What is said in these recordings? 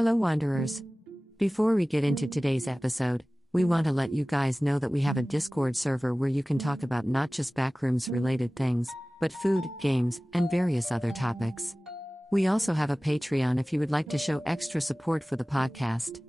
Hello, Wanderers. Before we get into today's episode, we want to let you guys know that we have a Discord server where you can talk about not just backrooms related things, but food, games, and various other topics. We also have a Patreon if you would like to show extra support for the podcast.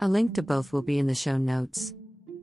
A link to both will be in the show notes.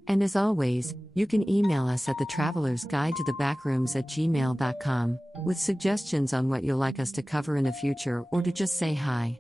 And as always, you can email us at the Traveler's Guide to the Backrooms at gmail.com with suggestions on what you'll like us to cover in the future or to just say hi.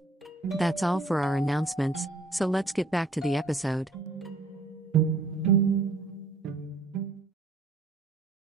That's all for our announcements, so let's get back to the episode.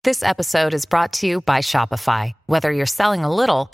This episode is brought to you by Shopify. Whether you're selling a little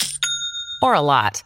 or a lot,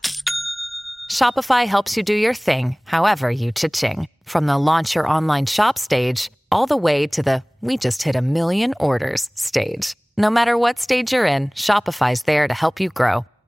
Shopify helps you do your thing, however you cha-ching. From the launch your online shop stage, all the way to the we just hit a million orders stage. No matter what stage you're in, Shopify's there to help you grow.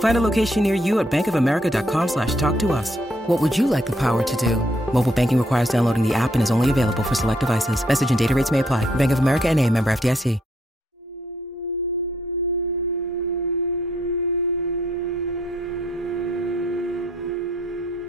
Find a location near you at bankofamerica.com slash talk to us. What would you like the power to do? Mobile banking requires downloading the app and is only available for select devices. Message and data rates may apply. Bank of America and a member FDIC.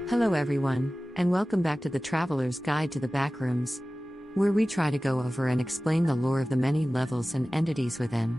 Hello, everyone, and welcome back to the Traveler's Guide to the Backrooms, where we try to go over and explain the lore of the many levels and entities within.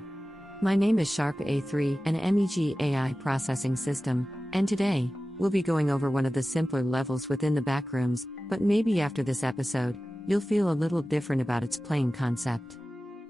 My name is Sharp A3, an MEG AI processing system, and today, we'll be going over one of the simpler levels within the backrooms, but maybe after this episode, you'll feel a little different about its plain concept.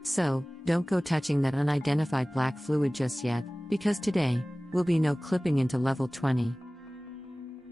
So, don't go touching that unidentified black fluid just yet, because today, will be no clipping into level 20.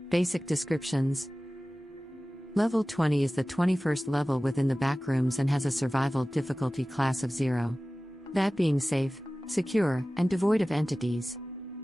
Basic descriptions Level 20 is the 21st level within the backrooms and has a survival difficulty class of 0. That being safe, secure, and devoid of entities.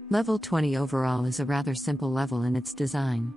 Level 20 overall is a rather simple level in its design.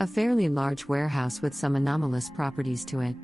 A fairly large warehouse with some anomalous properties to it.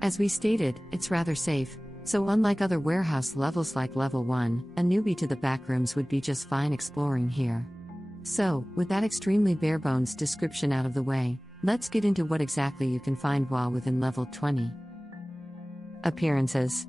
As we stated, it's rather safe, so unlike other warehouse levels like Level 1, a newbie to the backrooms would be just fine exploring here. So, with that extremely bare bones description out of the way, let's get into what exactly you can find while within level 20. Appearances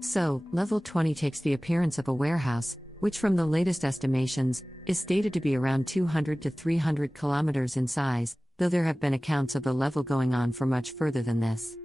So, level 20 takes the appearance of a warehouse, which from the latest estimations, is stated to be around 200 to 300 kilometers in size, though there have been accounts of the level going on for much further than this.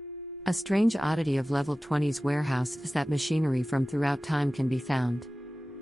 A strange oddity of level 20's warehouse is that machinery from throughout time can be found.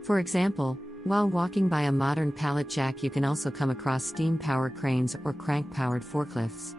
For example, while walking by a modern pallet jack, you can also come across steam powered cranes or crank powered forklifts.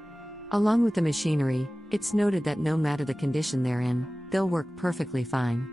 Along with the machinery, it's noted that no matter the condition they're in, they'll work perfectly fine.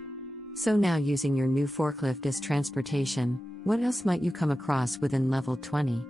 So, now using your new forklift as transportation, what else might you come across within level 20?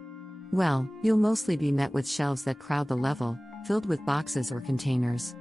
Well, you'll mostly be met with shelves that crowd the level, filled with boxes or containers.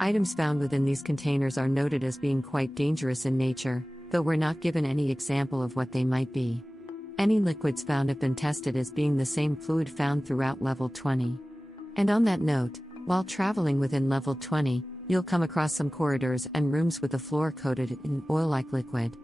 Items found within these containers are noted as being quite dangerous in nature, though we're not given any example of what they might be. Any liquids found have been tested as being the same fluid found throughout level 20. And on that note, while traveling within level 20, you'll come across some corridors and rooms with the floor coated in oil like liquid.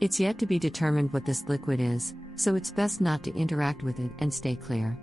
It's yet to be determined what this liquid is, so it's best not to interact with it and stay clear.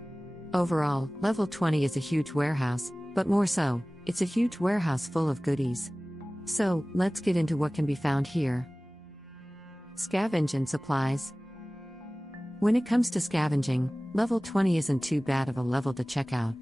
Overall, level 20 is a huge warehouse, but more so, it's a huge warehouse full of goodies. So, let's get into what can be found here. Scavenge and supplies. When it comes to scavenging, level 20 isn't too bad of a level to check out.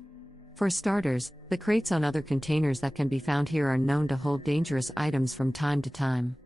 For starters, the crates on other containers that can be found here are known to hold dangerous items from time to time.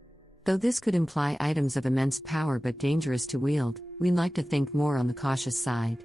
Though this could imply items of immense power but dangerous to wield, we like to think more on the cautious side.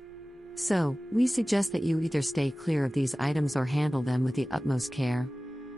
So, we suggest that you either stay clear of these items or handle them with the utmost care.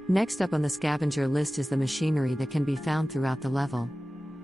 Next up on the scavenger list is the machinery that can be found throughout the level.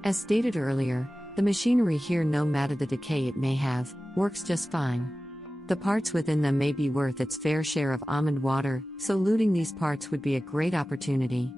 As stated earlier, the machinery here, no matter the decay it may have, works just fine. The parts within them may be worth its fair share of almond water, so looting these parts would be a great opportunity.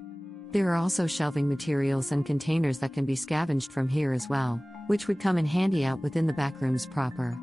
There are also shelving materials and containers that can be scavenged from here as well, which would come in handy out within the backrooms proper.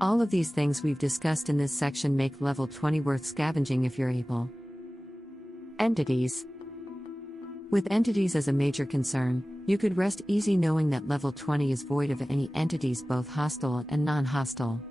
All of these things we've discussed in this section make level 20 worth scavenging if you're able. Entities With entities as a major concern, you could rest easy knowing that level 20 is void of any entities both hostile and non hostile.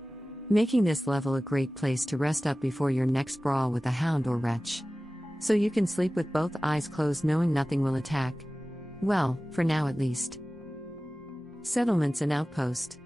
Making this level a great place to rest up before your next brawl with a hound or wretch. So you can sleep with both eyes closed knowing nothing will attack. Well, for now at least. Settlements and Outpost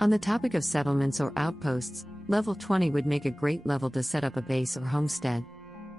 On the topic of settlements or outposts, level 20 would make a great level to set up a base or homestead.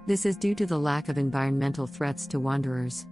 This is due to the lack of environmental threats to wanderers.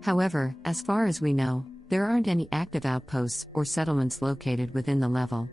However, as far as we know, there aren't any active outposts or settlements located within the level.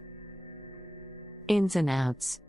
Ins and outs.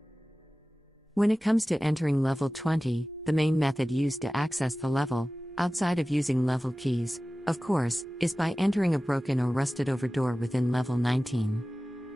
When it comes to entering level 20, the main method used to access the level, outside of using level keys, of course, is by entering a broken or rusted over door within level 19.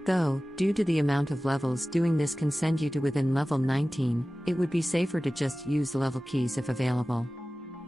Though, due to the amount of levels doing this can send you to within level 19, it would be safer to just use level keys if available.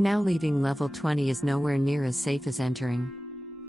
Now, leaving level 20 is nowhere near as safe as entering.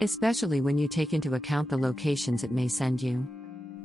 Especially when you take into account the locations it may send you.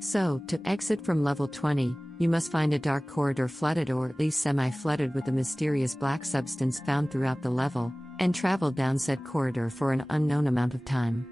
So, to exit from level 20, you must find a dark corridor flooded or at least semi flooded with the mysterious black substance found throughout the level, and travel down said corridor for an unknown amount of time.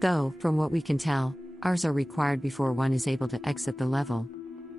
Though, from what we can tell, Hours are required before one is able to exit the level.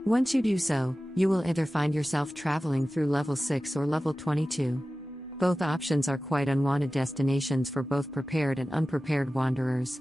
Once you do so, you will either find yourself traveling through level 6 or level 22. Both options are quite unwanted destinations for both prepared and unprepared wanderers.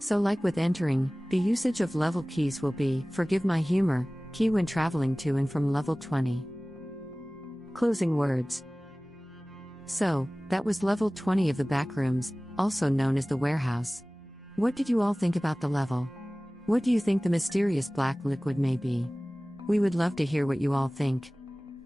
So, like with entering, the usage of level keys will be, forgive my humor, key when traveling to and from level 20. Closing words. So, that was level 20 of the backrooms, also known as the warehouse. What did you all think about the level? What do you think the mysterious black liquid may be? We would love to hear what you all think.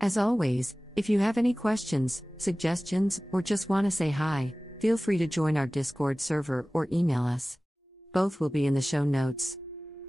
As always, if you have any questions, suggestions, or just want to say hi, feel free to join our Discord server or email us. Both will be in the show notes.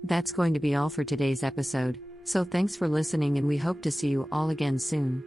That's going to be all for today's episode, so thanks for listening and we hope to see you all again soon.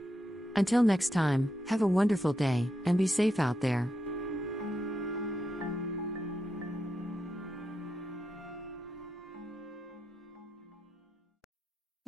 Until next time, have a wonderful day and be safe out there.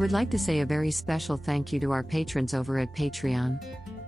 Would like to say a very special thank you to our patrons over at Patreon.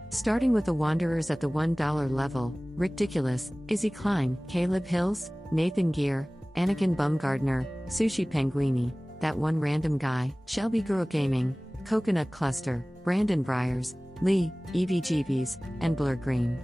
Starting with the Wanderers at the $1 level Ridiculous, Izzy Klein, Caleb Hills, Nathan Gear, Anakin Bumgardner, Sushi Penguini, That One Random Guy, Shelby Girl Gaming, Coconut Cluster, Brandon Briers, Lee, Jeebies, and Blur Green.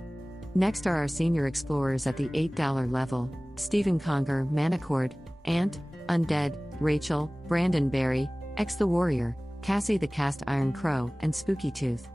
Next are our senior explorers at the $8 level Stephen Conger, Manicord, Ant, Undead, Rachel, Brandon Barry, X the Warrior, Cassie the Cast Iron Crow, and Spooky Tooth.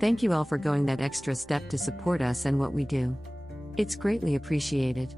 Thank you all for going that extra step to support us and what we do. It's greatly appreciated.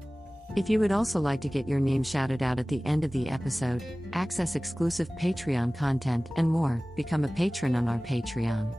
If you would also like to get your name shouted out at the end of the episode, access exclusive Patreon content, and more, become a patron on our Patreon.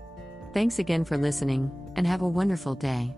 Thanks again for listening, and have a wonderful day.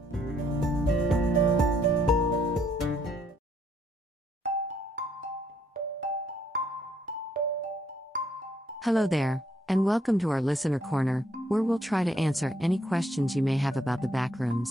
Hello there, and welcome to our Listener Corner, where we'll try to answer any questions you may have about the backrooms.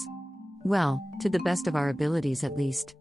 Well, to the best of our abilities at least.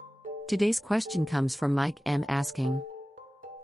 Today's question comes from Mike M. asking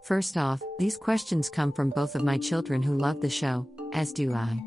First off, these questions come from both of my children who love the show, as do I.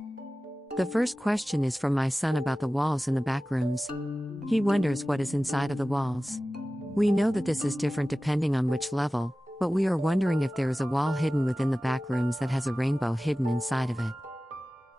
The first question is from my son about the walls in the backrooms. He wonders what is inside of the walls. We know that this is different depending on which level, but we are wondering if there is a wall hidden within the back rooms that has a rainbow hidden inside of it.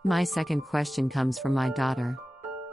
My second question comes from my daughter.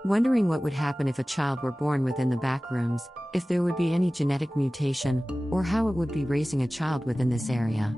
Wondering what would happen if a child were born within the back rooms, if there would be any genetic mutation, or how it would be raising a child within this area.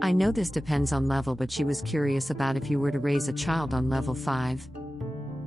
I know this depends on level, but she was curious about if you were to raise a child on level 5.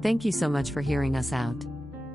Thank you so much for hearing us out.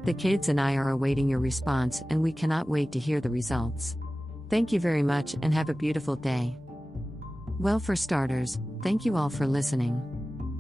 The kids and I are awaiting your response, and we cannot wait to hear the results. Thank you very much and have a beautiful day. Well, for starters, thank you all for listening.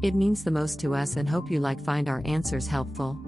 It means the most to us and hope you like find our answers helpful.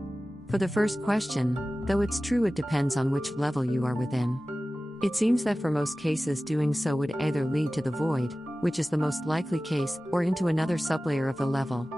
For the first question, though it's true it depends on which level you are within. It seems that for most cases doing so would either lead to the void, which is the most likely case, or into another sublayer of the level.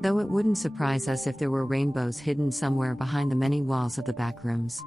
Though it wouldn't surprise us if there were rainbows hidden somewhere behind the many walls of the back rooms.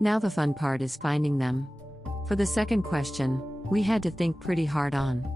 Now the fun part is finding them. For the second question, we had to think pretty hard on.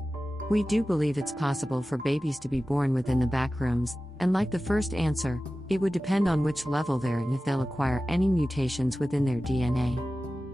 We do believe it's possible for babies to be born within the back rooms, and like the first answer, it would depend on which level they're in if they'll acquire any mutations within their DNA.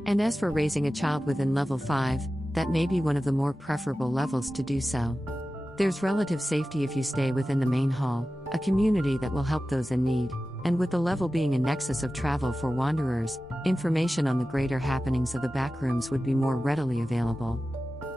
And as for raising a child within level 5, that may be one of the more preferable levels to do so. There's relative safety if you stay within the main hall, a community that will help those in need, and with the level being a nexus of travel for wanderers, information on the greater happenings of the backrooms would be more readily available.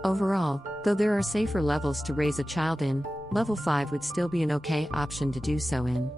Overall, though there are safer levels to raise a child in, level 5 would still be an okay option to do so in.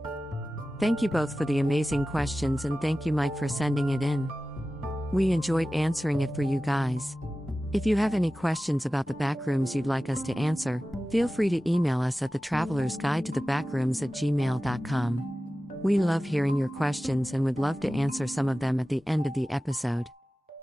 Thank you both for the amazing questions and thank you, Mike, for sending it in. We enjoyed answering it for you guys. If you have any questions about the backrooms you'd like us to answer, feel free to email us at the traveler's guide to the backrooms at gmail.com. We love hearing your questions and would love to answer some of them at the end of the episode.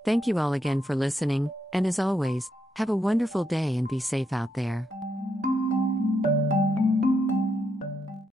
Thank you all again for listening, and as always, have a wonderful day and be safe out there.